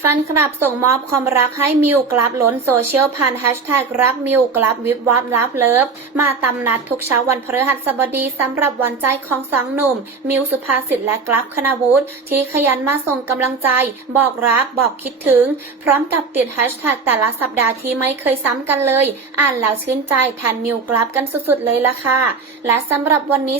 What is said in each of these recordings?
แฟนคลับส่งมอบความรักให้มิวกลับล้นโซเชียลผ่านแฮชแท็กรักมิวกลับวิบวับลับเลิฟมาตำนัดทุกเช้าวันพฤหัสบดีสำหรับวันใจของสองหนุ่ม มิวสุภาษิตและกลับคณาวุฒิที่ขยันมาส่งกำลังใจ บอกรักบอกคิดถึง พร้อมกับติดแฮชแท็กแต่ละสัปดาห์ที่ไม่เคยซ้ำกันเลย อ่านแล้วชื่นใจแทนมิวกลับกันสุดๆเลยล่ะค่ะและสำหรับวันนี้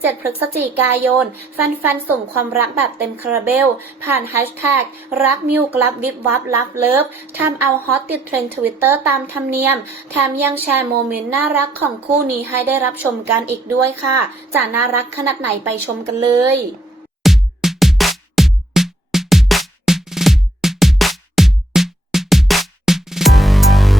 17 พฤศจิกายนแฟนๆส่งความรักแบบเต็มคาราเบล ผ่านแฮชแท็กรักมิวกลับวิวิบวับลับเลิฟทำเอาฮอตติดเทรนด์ทวิตเตอร์ตามธรรมเนียม แถมยังแชร์โมเมนต์น่ารักของคู่นี้ให้ได้รับชมกันอีกด้วยค่ะ จะน่ารักขนาดไหนไปชมกันเลย